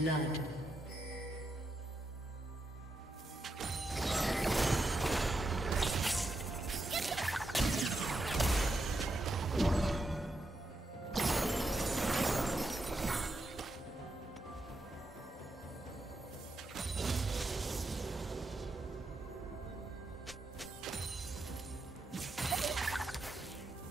Blood.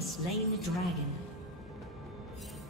Slain the dragon.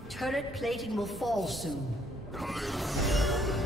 Turret plating will fall soon.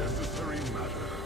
necessary matter.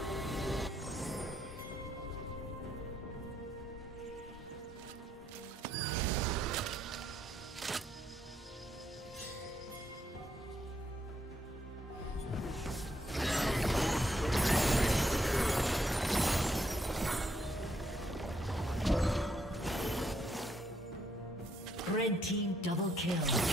Kill.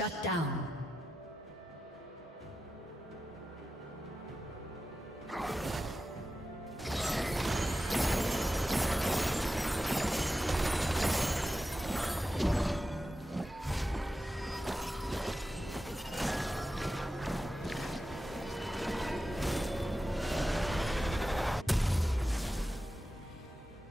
Shut down.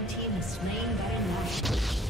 Red team is slain by a